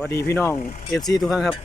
วัสดีพี่น้องเอฟซีทุกท่านครับ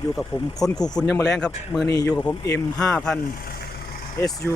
อยู่กับผมคนคูฝุ่นยังมาแรงครับมือนี้อยู่กับผม M 5000 SU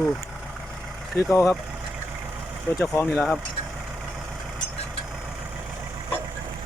คือเก่าครับตัวเจ้าของนี่แหละครับ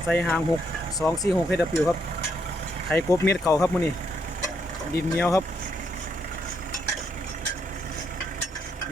ใส่หาง6 2 4 6 HW ครับไถกบเม็ดเขาครับมือนี้ดินเหนียวครับ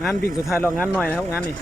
งานบิ่งสุดท้ายเรางานหน่อยนะครับงานนี้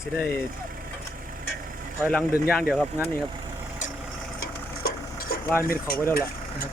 สิได้ ถอยหลังดึงย่างเดียวครับงั้นนี่ครับว่ามิดเขาไว้แล้วล่ะนะครับ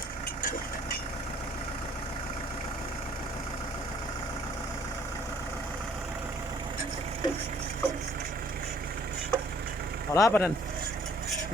เอาละปะนัน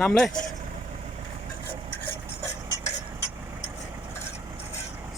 นำเลย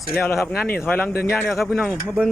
สิแล้วแล้วครับงานนี้ถอยหลังดึงย่างเดียวครับพี่น้องมาเบิ้ง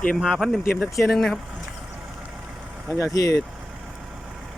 เอ็มหาพันเต็มๆจักเทียหนึงนะครับ หลังจากที่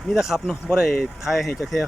มีแต่ขับเนาะบ่ได้ทายให้จักเทีย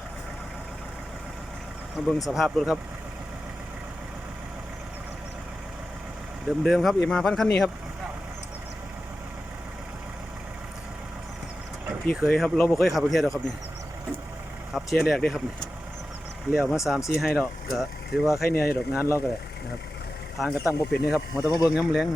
มาเบิ่งสภาพรถครับ เดิมๆครับอีมาพันคันนี้ครับพี่เคยครับ เราบ่เคยขับไปเที่ยวดอกครับนี่ขับเที่ยวแรกเด้ครับนี่เลี้ยวมา3 4ให้ดอกก็ถือว่าใครเนี่ยอยู่ดอกงานเราก็ได้นะครับผ่านก็ตั้งบ่เป็นนี่ครับมาแต่มาเบิ่งยามแลง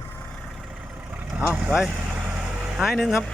เอาไปหายหนึ่งครับ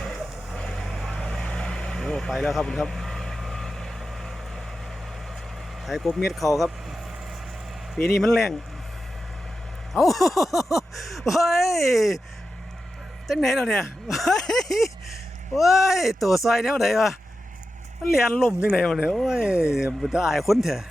อ้ไปแล้วครับคุณครับไถกบเม็ดเขาครับ ปีนี้มันแรงเอาเฮ้ยจังไหนเราเนี่ยเฮ้ยเฮ้ยตัวซอยแนวไหนวะมันเลียนล่มจังไหนวะเนี่ยโอ้ยมันจะอายคนเถอะ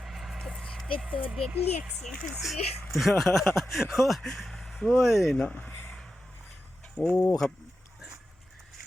เป็นตัวเด็กเรียกเสียงซื่อโอ้ยเนาะโอ้ครับ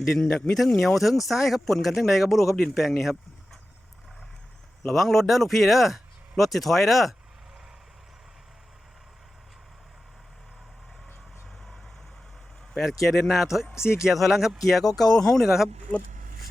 ดินอยากมีทั้งเหนียวทั้งซ้ายครับปนกันทั้งใดก็บ่รู้ครับดินแปลงนี้ครับ ระวังรถเด้อลูกพี่เด้อรถสิถอยเด้อแปดเกียร์เดินหน้าถอยสี่เกียร์ถอยหลังครับเกียร์ก็เก่าๆเฮานี่แหละครับรถ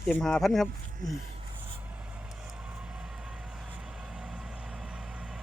เอ็มหาพันครับ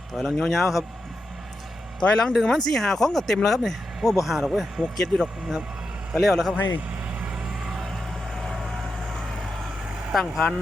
ถอยหลังยาวๆครับถอยหลังดึงมันสี่หาของก็เต็มแล้วครับนี่โอ้บ่หาดอกเว้ยหกเกียร์อยู่ดอกนะครับก็แล้วแล้วครับให้ ตั้งพัน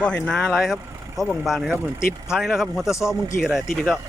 บ่เห็นนาอะไรครับเพราะบางๆนี่ครับเหมือนติดพันอีกแล้วครับหัวตะซ้อเมื่อกี้ก็ได้ติดอีกแล้ว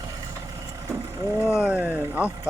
โอ้ยเอาไป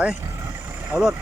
เอารถ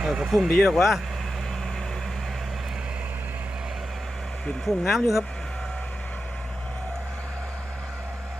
เออก็พุ่งดีหรอกวะเป็นพุ่งงามอยู่ครับ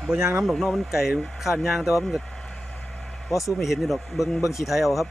บนยางน้ำดอกนอกมันไก่ขานยางแต่ว่ามันก็พอสู้ไม่เห็นอยู่ดอกเบิ้งเบิ้งขี่ไทยเอาครับ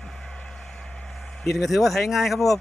ดินก็ถือว่าไถง่ายครับเพราะว่า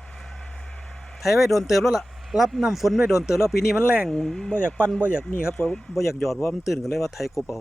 ไถไว้โดนเติมแล้วล่ะรับน้ำฝนไว้โดนเติมแล้วปีนี้มันแรงบ่อยากปั้นบ่อยากนี่ครับบ่บ่อยากหยอดเพราะว่ามันตื่นกันเลยว่าไถกบเอา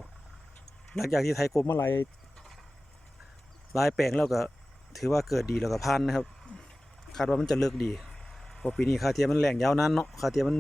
หลังจากที่ไถกบมาหลายลายแปลงแล้วก็ ถือว่าเกิดดีแล้วก็พันนะครับ คาดว่ามันจะเลิกดีเพราะปีนี้คาเทียมันแรงยาวนานเนาะคาเทียมัน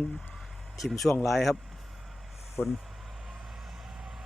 ถิ่มช่วงลายครับฝน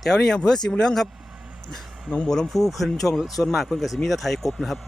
แถวนี้อำเภอสีมเหลืองครับหนองบัวลำพูเพิ่นช่วงส่วนมากเพิ่นก็สิมีแต่ไถกบนะครับ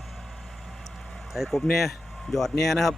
ไถกบแน่หยอดแน่นะครับ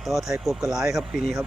แต่ว่าไทยกบก็หลายครับปีนี้ครับ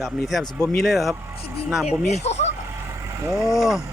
ดับนี่แทบสิบ่มีเลยเหรอครับๆน้ำบ่มีโอ้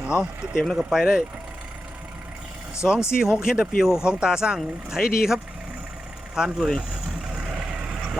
เอาเต็มแล้วก็ไปได้สองสี่หกเฮดปิวของตาสร้างไถดีครับผ่านตัวนี้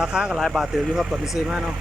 ราคาก็หลายบาทเติมอยู่ครับตอนนี้ซื้อมาเนาะ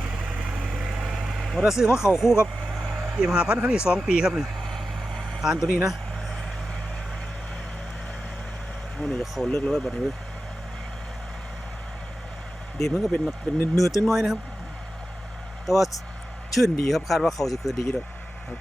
มอเตอร์ซื้อมาเข่าคู่กับเอ็มหาพันคันนี้สองปีครับนี่ผ่านตัวนี้นะโอ้นี่จะเข้าเลิกแล้วเว้ยบัดนี้เว้ย ดีมันก็เป็นเป็นเนืดๆจังน้อยนะครับ แต่ว่าชื่นดีครับคาดว่าเขาจะเกิดดีดอกครับ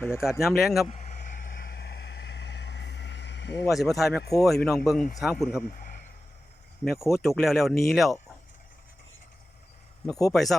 บรรยากาศยามแรงครับว่าสิมาทายแมคโครให้พี่น้องเบิ่งทางปุ่นครับ แมคโครจกแล้วแล้วหนีแล้วแมคโครไปซ้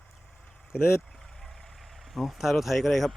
ำก็เลยเอาทายรถไถก็ได้ครับ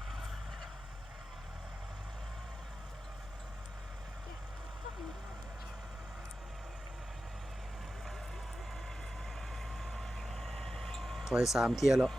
อยสามเทียแล้ว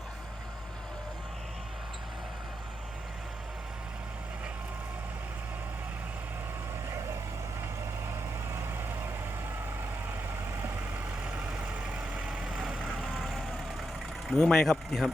มือใหม่ครับนี่ครับ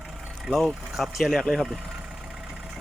เราขับเทียแรกเลยครับนี่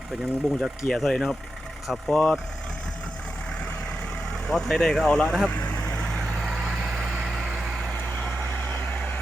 ก็ยังบุ้งจากเกียร์เท่าไหร่นะครับขับพอพอไทยได้ก็เอาละนะครับ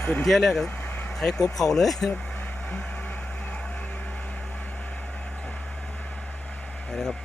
ขึ้นเทียแรกก็ ไทยกบเขาเลยครับไปเลยครับ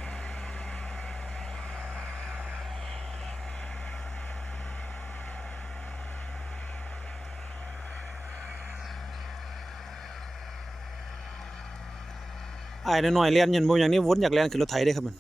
ไอ้ายน้อยๆเรียนยันบ่อย่างนี้วนอยากเรียนขึ้นรถไถได้ครับมัน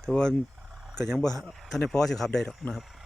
แต่ว่าก็ยังบ่ท่านได้พอสิขับได้ดอกนะครับ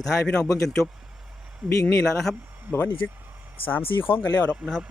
สุดท้ายพี่น้องเบิ่งจนจบบิ่งนี่แหละนะครับแบบว่าอีกสักสามสี่คล้องกันแล้วดอกนะครับ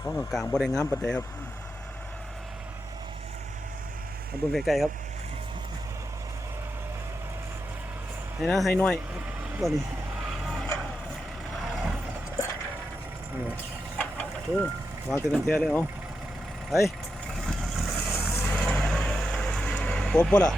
คล้องกลางๆบ่ได้งามปานใดครับมาเบิ่งใกล้ๆครับให้นะให้น้อยตอนนี้นี่ว่ะโอ้วางเตึงกันเทียเลยเอาไป กบบ่ล่ะ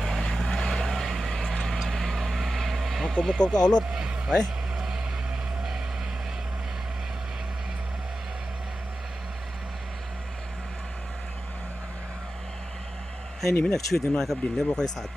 เอากบบ่กบก็เอารถไปให้นี่มันอยากชืดจังน่อยครับดินเลยบ่ค่อยสาด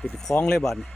ป็นคลองเลยบัดนี้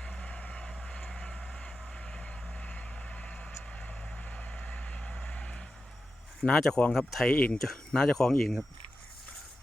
น้าจะคลองครับไทยเองจ้าน้าจะคลองเองครับ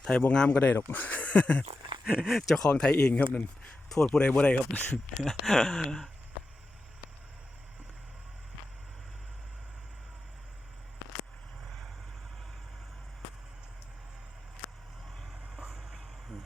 ไทยบ่งามก็ได้ดอก เจ้าของไทยเองครับนั่นโทษผู้ใดบ่ได้ครับ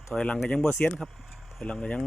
ถอยหลังก็ยังบ่เซียนครับ ถอยหลังก็ยัง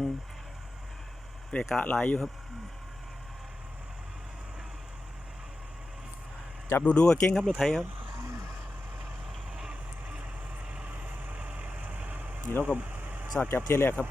เปะกะหลายอยู่ครับ จับดูดูก็เก่งครับรถไถครับ นี่เราก็สากจับเทียแรกครับ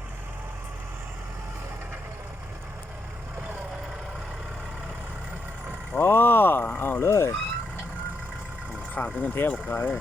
อ๋อเอาเลยเอาข้างถึงกันแท้บอกเลย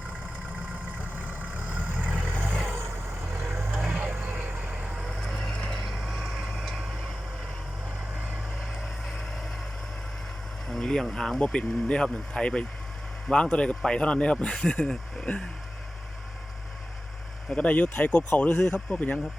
ทางเลี่ยงหางบ่เป็นนี่ครับหนึ่งไทยไปวางตัวใดก็ไปเท่านั้นนี่ครับ แล้วก็ได้ยุทธไทยกบเขาซื้อครับก็เป็นยังครับ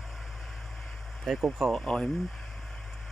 ไทยกบเขาเอาเห็น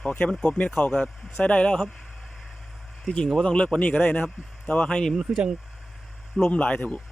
พอแค่มันกบเม็ดเขาก็ใส่ได้แล้วครับ ที่จริงก็ว่าต้องเลิกว่านี้ก็ได้นะครับ แต่ว่าให้นี่มันคือจังลมหลายเถอะ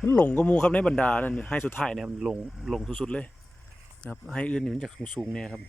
มันหลงก็มูครับในบรรดานั่นให้สุดท้ายเนี่ยมันหลงหลงสุดๆเลยนะครับ ให้อื่นนี่มันจากสูงๆเนี่ยครับ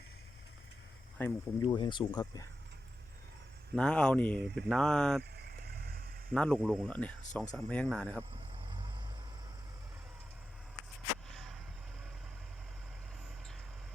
ให้มผมอยู่แห่งสูงครับเนี่ยน้าเอานี่เป็นน้าน้าหลงๆแล้วเนี่ยสองสามพยักหนานะครับ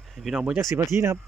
ให้ พี่น้องเบิ่งจักสิบนาทีนะครับ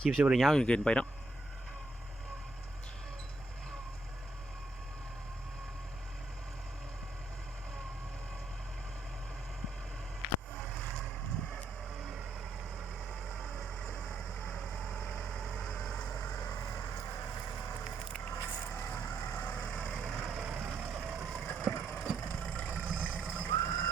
คลิปเสียบริยาวจนเกินไปเนาะ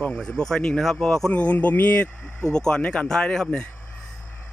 กล้องก็สิบ่ค่อยนิ่งนะครับเพราะว่าคนคุณบ่มีอุปกรณ์ในการถ่ายเด้ครับเนี่ย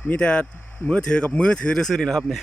มีแต่มือถือกับมือถือซื่อนี่แหละครับเนี่ย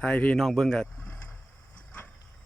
ถ่ายพี่น้องเบิ่งก็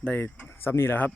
ได้ซ้ำนี่แหละครับ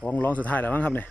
ของร้องสุดท้ายแล้วมั้งครับเนี่ย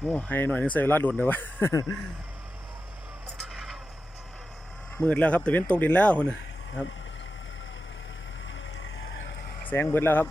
โอ้ให้หน่อยนึงใส่เวลาโดดเลยวะมืดแล้วครับแต่เว้นตกดินแล้วคุณนะครับ แสงเบิดแล้วครับ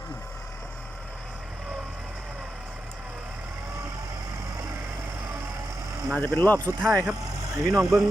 น่าจะเป็นรอบสุดท้ายครับให้พี่น้องเบิ้ง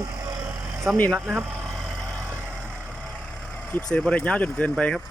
ซ้ำนี่ละนะครับคลิปเสร็จบริยาจนเกินไปครับ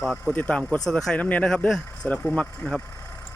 ฝากกดติดตามกดซับสไครต์น้ำเนียนะครับเด้อสำหรับผู้มักนะครับ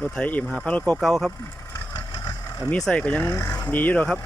รถไถเอ็มหาพันรถเก่าๆครับมีใส่ก็ยังดีอยู่หรอกครับ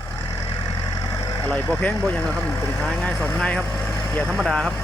อะไรบ่แพงบ่ยังหรอกครับเป็นหาง่ายสอนง่ายครับเกียร์ธรรมดาครับ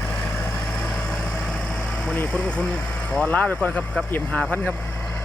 มื่อนี้คุณคุณขอลาไปก่อนครับกับเอ็มหาพันครับ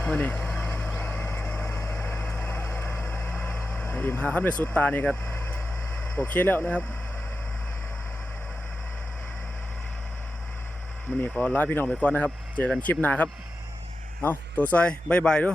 มื่อนี้เอ็มหาพันเป็นสุดตานี่ก็โอเคแล้วนะครับมื่อนี้ขอลาพี่น้องไปก่อนนะครับ เจอกันคลิปหน้าครับ เอาตัวซอยบายบายดู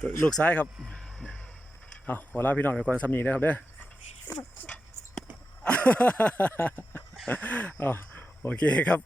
ตัวลูกซ้ายครับ เอาขอลาพี่น้องไปก่อนสำนีนะครับเด้อเอาโอเคครับ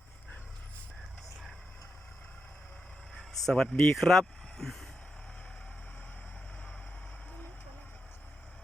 สวัสดีครับ